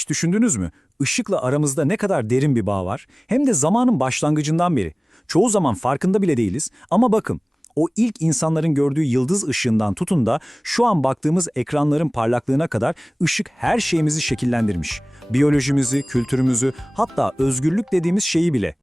Hiç düşündünüz mü? Işıkla aramızda ne kadar derin bir bağ var? Hem de zamanın başlangıcından beri. Çoğu zaman farkında bile değiliz ama bakın o ilk insanların gördüğü yıldız ışığından tutun da şu an baktığımız ekranların parlaklığına kadar ışık her şeyimizi şekillendirmiş. Biyolojimizi, kültürümüzü, hatta özgürlük dediğimiz şeyi bile.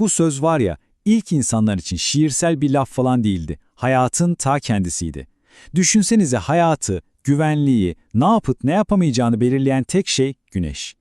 Bu söz var ya, ilk insanlar için şiirsel bir laf falan değildi. Hayatın ta kendisiydi. Düşünsenize hayatı, güvenliği, ne yapıp ne yapamayacağını belirleyen tek şey güneş.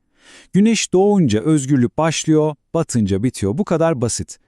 Güneş doğunca özgürlük başlıyor, batınca bitiyor. Bu kadar basit.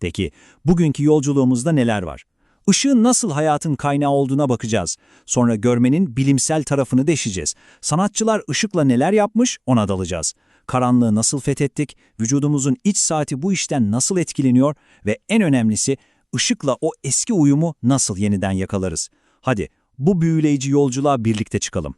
Peki, bugünkü yolculuğumuzda neler var? Işığın nasıl hayatın kaynağı olduğuna bakacağız. Sonra görmenin bilimsel tarafını deşeceğiz. Sanatçılar ışıkla neler yapmış ona dalacağız. Karanlığı nasıl fethettik, vücudumuzun iç saati bu işten nasıl etkileniyor ve en önemlisi ışıkla o eski uyumu nasıl yeniden yakalarız. Hadi bu büyüleyici yolculuğa birlikte çıkalım.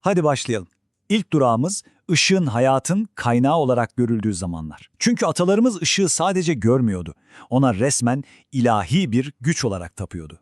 Hadi başlayalım. İlk durağımız ışığın hayatın kaynağı olarak görüldüğü zamanlar. Çünkü atalarımız ışığı sadece görmüyordu. Ona resmen ilahi bir güç olarak tapıyordu.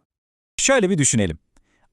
Şöyle bir düşünelim.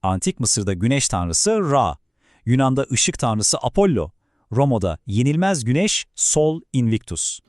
Antik Mısır'da güneş tanrısı Ra, Yunan'da ışık tanrısı Apollo, Roma'da yenilmez güneş Sol Invictus.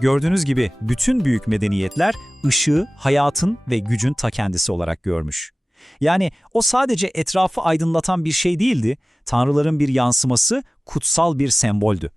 Gördüğünüz gibi bütün büyük medeniyetler ışığı hayatın ve gücün ta kendisi olarak görmüş. Yani o sadece etrafı aydınlatan bir şey değildi, tanrıların bir yansıması, kutsal bir semboldü.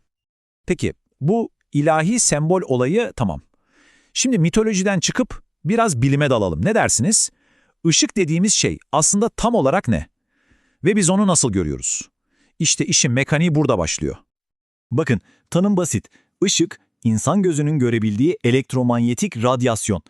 Peki, bu ilahi sembol olayı tamam. Şimdi mitolojiden çıkıp biraz bilime dalalım. Ne dersiniz? Işık dediğimiz şey aslında tam olarak ne? Ve biz onu nasıl görüyoruz? İşte işin mekaniği burada başlıyor. Bakın, tanım basit. Işık, insan gözünün görebildiği elektromanyetik radyasyon.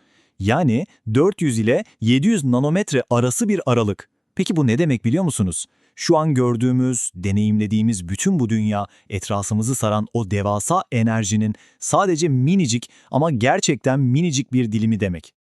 Yani 400 ile 700 nanometre arası bir aralık. Peki bu ne demek biliyor musunuz? Şu an gördüğümüz, deneyimlediğimiz bütün bu dünya, etrafımızı saran o devasa enerjinin sadece minicik ama gerçekten minicik bir dilimi demek.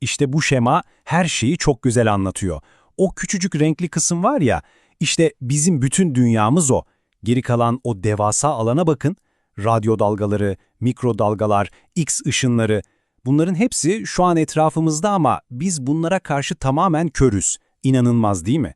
İşte bu şema her şeyi çok güzel anlatıyor. O küçücük renkli kısım var ya, işte bizim bütün dünyamız o. Geri kalan o devasa alana bakın. Radyo dalgaları, mikrodalgalar, X ışınları, bunların hepsi şu an etrafımızda ama biz bunlara karşı tamamen körüz. İnanılmaz değil mi?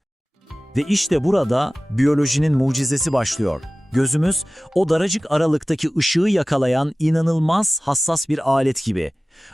Ve işte burada biyolojinin mucizesi başlıyor. Gözümüz o daracık aralıktaki ışığı yakalayan inanılmaz hassas bir alet gibi.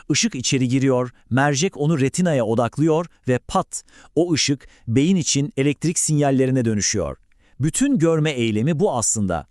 Işık içeri giriyor, mercek onu retinaya odaklıyor ve pat, o ışık beyin için elektrik sinyallerine dönüşüyor. Bütün görme eylemi bu aslında.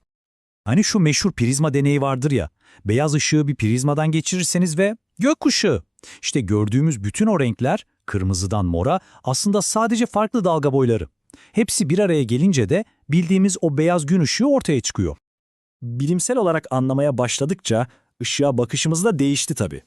Hani şu meşhur prizma deneyi vardır ya, beyaz ışığı bir prizmadan geçirirseniz ve gökkuşağı. İşte gördüğümüz bütün o renkler, kırmızıdan mora, aslında sadece farklı dalga boyları. Hepsi bir araya gelince de bildiğimiz o beyaz gün ışığı ortaya çıkıyor. Bilimsel olarak anlamaya başladıkça ışığa bakışımız da değişti tabii.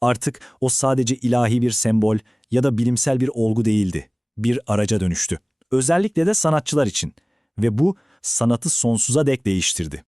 Artık o sadece ilahi bir sembol ya da bilimsel bir olgu değildi. Bir araca dönüştü. Özellikle de sanatçılar için. Ve bu sanatı sonsuza dek değiştirdi.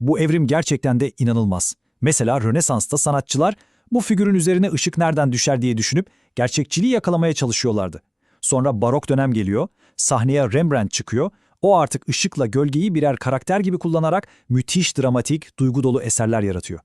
Bu evrim gerçekten de inanılmaz. Mesela Rönesans'ta sanatçılar bu figürün üzerine ışık nereden düşer diye düşünüp gerçekçiliği yakalamaya çalışıyorlardı. Sonra barok dönem geliyor, sahneye Rembrandt çıkıyor, o artık ışıkla gölgeyi birer karakter gibi kullanarak müthiş dramatik, duygu dolu eserler yaratıyor.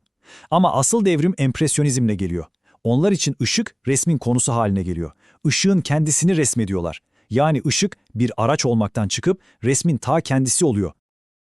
Ama asıl devrim empresyonizmle geliyor. Onlar için ışık resmin konusu haline geliyor. Işığın kendisini resmediyorlar. Yani ışık bir araç olmaktan çıkıp resmin ta kendisi oluyor.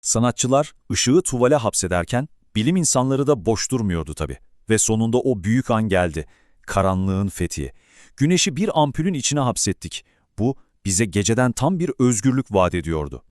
Sanatçılar ışığı tuvale hapsederken bilim insanları da boş durmuyordu tabii. Ve sonunda o büyük an geldi. Karanlığın fethi. Güneşi bir ampulün içine hapsettik. Bu bize geceden tam bir özgürlük vaat ediyordu.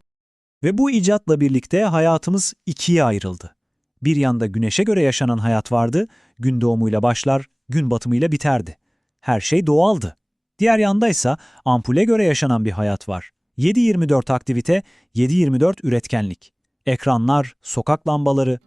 Ve bu icatla birlikte hayatımız ikiye ayrıldı. Bir yanda güneşe göre yaşanan hayat vardı, gün doğumuyla başlar, gün batımıyla biterdi. Her şey doğaldı. Diğer yanda ise ampule göre yaşanan bir hayat var. 7-24 aktivite, 7-24 üretkenlik. Ekranlar, sokak lambaları.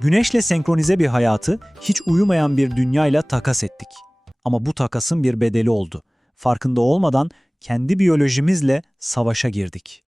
Güneşle senkronize bir hayatı hiç uyumayan bir dünyayla takas ettik. Ama bu takasın bir bedeli oldu. Farkında olmadan kendi biyolojimizle savaşa girdik.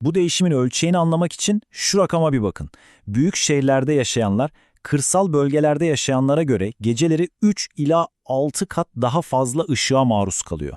Bu değişimin ölçeğini anlamak için şu rakama bir bakın. Büyük şehirlerde yaşayanlar, kırsal bölgelerde yaşayanlara göre geceleri 3 ila 6 kat daha fazla ışığa maruz kalıyor.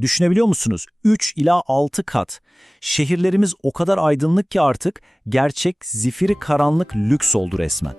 Düşünebiliyor musunuz? 3 ila 6 kat. Şehirlerimiz o kadar aydınlık ki artık gerçek zifiri karanlık lüks oldu resmen.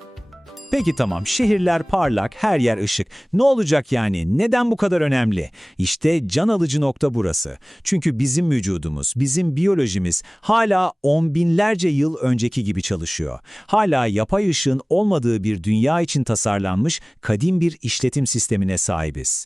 Peki tamam, şehirler parlak, her yer ışık. Ne olacak yani? Neden bu kadar önemli? İşte can alıcı nokta burası. Çünkü bizim vücudumuz, bizim biyolojimiz hala on binlerce yıl önceki gibi çalışıyor. Hala yapay ışığın olmadığı bir dünya için tasarlanmış kadim bir işletim sistemine sahibiz.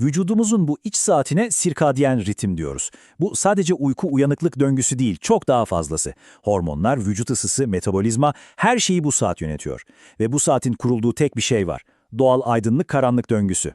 Vücudumuzun bu iç saatine sirkadiyen ritim diyoruz. Bu sadece uyku uyanıklık döngüsü değil, çok daha fazlası. Hormonlar, vücut ısısı, metabolizma her şeyi bu saat yönetiyor. Ve bu saatin kurulduğu tek bir şey var. Doğal aydınlık karanlık döngüsü.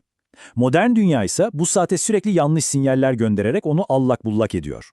Modern dünya ise bu saate sürekli yanlış sinyaller göndererek onu allak bullak ediyor.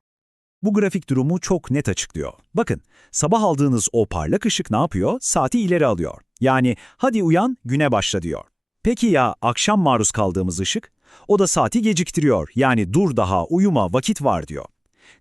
Bu grafik durumu çok net açıklıyor. Bakın, sabah aldığınız o parlak ışık ne yapıyor? Saati ileri alıyor. Yani hadi uyan, güne başla diyor. Peki ya akşam maruz kaldığımız ışık? O da saati geciktiriyor. Yani dur daha, uyuma, vakit var diyor.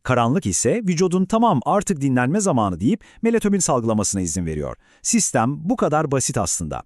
Karanlık ise vücudun tamam artık dinlenme zamanı deyip melatonin salgılamasına izin veriyor. Sistem bu kadar basit aslında.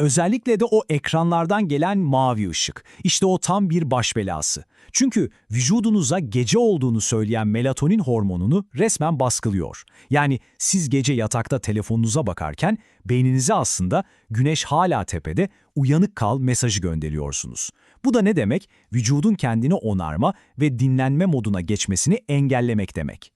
Özellikle de o ekranlardan gelen mavi ışık. İşte o tam bir baş belası. Çünkü vücudunuza gece olduğunu söyleyen melatonin hormonunu resmen baskılıyor. Yani siz gece yatakta telefonunuza bakarken beyninize aslında güneş hala tepede uyanık kal mesajı gönderiyorsunuz. Bu da ne demek? Vücudun kendini onarma ve dinlenme moduna geçmesini engellemek demek.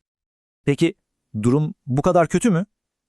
Peki durum bu kadar kötü mü?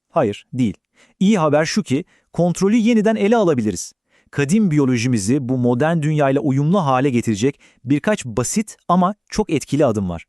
Hayır, değil. İyi haber şu ki kontrolü yeniden ele alabiliriz. Kadim biyolojimizi bu modern dünyayla uyumlu hale getirecek birkaç basit ama çok etkili adım var.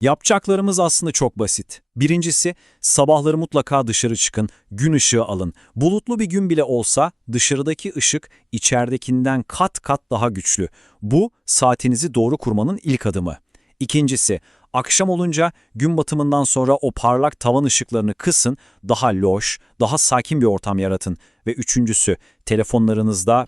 Yapacaklarımız aslında çok basit. Birincisi, sabahları mutlaka dışarı çıkın, gün ışığı alın. Bulutlu bir gün bile olsa dışarıdaki ışık içeridekinden kat kat daha güçlü. Bu, saatinizi doğru kurmanın ilk adımı. İkincisi, akşam olunca gün batımından sonra o parlak tavan ışıklarını kısın, daha loş, daha sakin bir ortam yaratın. Ve üçüncüsü, telefonlarınızda,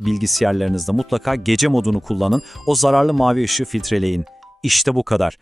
bilgisayarlarınızda mutlaka gece modunu kullanın, o zararlı mavi ışığı filtreleyin. İşte bu kadar.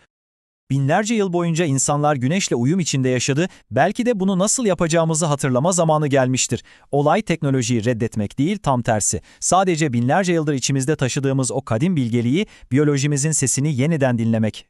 Binlerce yıl boyunca insanlar güneşle uyum içinde yaşadı, belki de bunu nasıl yapacağımızı hatırlama zamanı gelmiştir. Olay teknolojiyi reddetmek değil, tam tersi. Sadece binlerce yıldır içimizde taşıdığımız o kadim bilgeliği, biyolojimizin sesini yeniden dinlemek.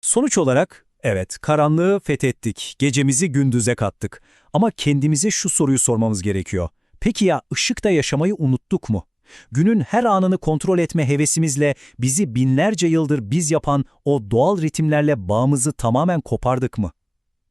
Sonuç olarak, evet karanlığı fethettik, gecemizi gündüze kattık. Ama kendimize şu soruyu sormamız gerekiyor. Peki ya ışıkta yaşamayı unuttuk mu? Günün her anını kontrol etme hevesimizle bizi binlerce yıldır biz yapan o doğal ritimlerle bağımızı tamamen kopardık mı?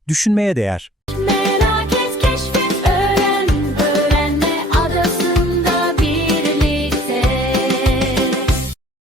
Düşünmeye değer.